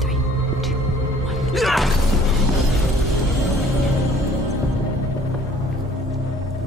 Three, two, one.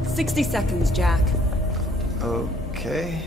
Sixty seconds, Jack. Okay.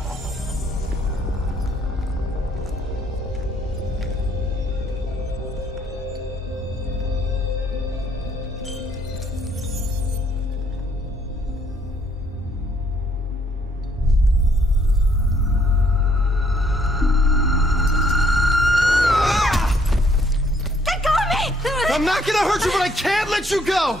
I'm not gonna hurt you, but I can't let you go!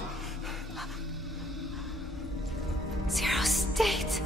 Zero state.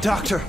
Doctor,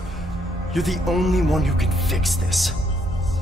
you're the only one who can fix this.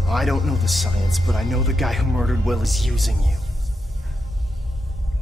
I don't know the science, but I know the guy who murdered Will is using you.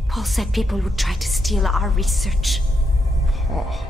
Paul said people would try to steal our research. Paul.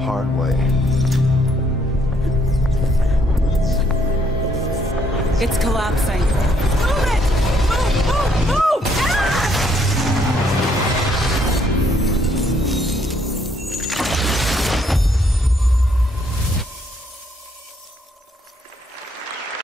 Hard way. It's collapsing.